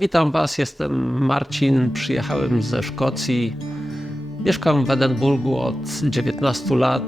Witam Was, jestem Marcin, przyjechałem ze Szkocji. Mieszkam w Edynburgu od 19 lat,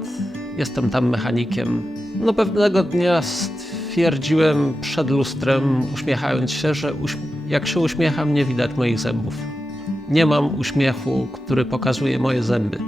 jestem tam mechanikiem. No pewnego dnia stwierdziłem przed lustrem, uśmiechając się, że jak się uśmiecham, nie widać moich zębów. Nie mam uśmiechu, który pokazuje moje zęby.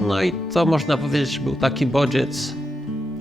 No i to można powiedzieć był taki bodziec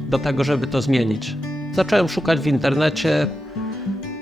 do tego, żeby to zmienić. Zacząłem szukać w internecie,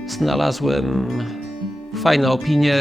znalazłem fajne opinie,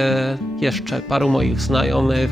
jeszcze paru moich znajomych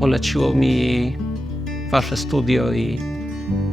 poleciło mi wasze studio i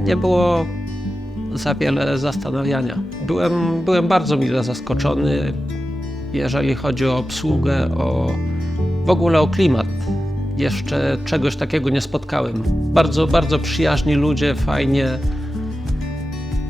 nie było za wiele zastanawiania. Byłem, byłem bardzo mile zaskoczony, jeżeli chodzi o obsługę, o w ogóle o klimat. Jeszcze czegoś takiego nie spotkałem. Bardzo, bardzo przyjaźni ludzie, fajnie.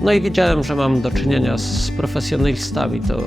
No i wiedziałem, że mam do czynienia z profesjonalistami. To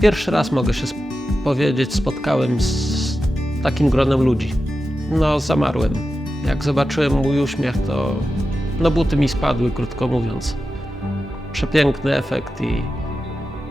pierwszy raz mogę się sp- powiedzieć, spotkałem z takim gronem ludzi. No, zamarłem. Jak zobaczyłem mój uśmiech, to no buty mi spadły, krótko mówiąc. Przepiękny efekt i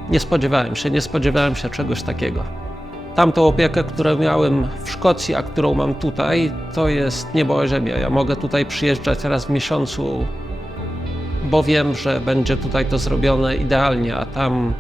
nie spodziewałem się, nie spodziewałem się czegoś takiego. Tamtą opiekę, którą miałem w Szkocji, a którą mam tutaj, to jest niebo ziemia. Ja mogę tutaj przyjeżdżać raz w miesiącu, bo wiem, że będzie tutaj to zrobione idealnie, a tam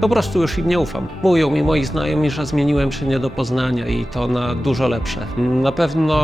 po prostu już im nie ufam. Mówią mi moi znajomi, że zmieniłem się nie do poznania i to na dużo lepsze. Na pewno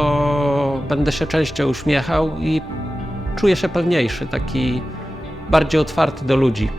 będę się częściej uśmiechał i czuję się pewniejszy, taki bardziej otwarty do ludzi,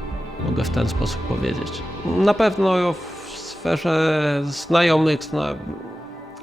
mogę w ten sposób powiedzieć. Na pewno w sferze znajomych zna...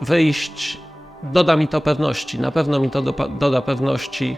wyjść doda mi to pewności, na pewno mi to doda pewności.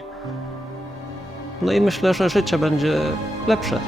No i myślę, że życie będzie lepsze.